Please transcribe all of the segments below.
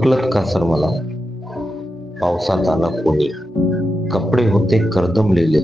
ओळखलत का सर मला? पावसात आला कोणी कपडे होते करदमलेले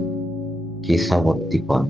केसावरती पण.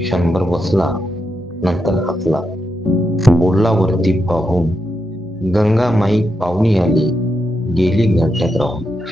शंभर बसला नंतर हसला बोलला वरती पाहून गंगा माई पाहुणी आली गेली घंट्यात राहून.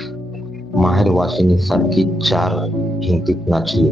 माहेर वाशिनी सारखी चार भिंतीत नाचली.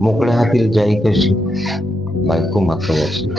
मोकळ्या हातील जाई कशी? बायको मात्र वाचली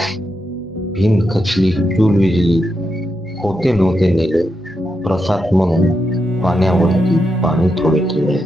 भिंत खचली चूल विजली. होते नव्हते नेले. प्रसाद म्हणून पाण्यावरती पाणी थोडे ठेवले.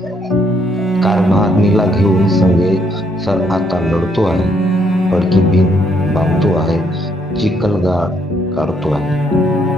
कारभारणीला घेऊन संगे सर आता लढतो आहे. पडकी भिंत बांधतो आहे. चिखलगाळ काढतो आहे.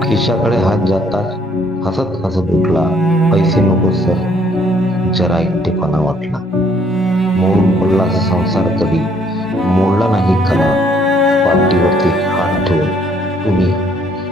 खिशाकडे हात जातात हसत हसत उठला. पैसे नको, सर. जरा एकटेपणा वाटला. मोडून पडला संसार कधी. मोडला नाही कला. पाठीवरती हात ठेवून तुम्ही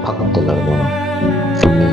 ভাঙতে লাগল তুমি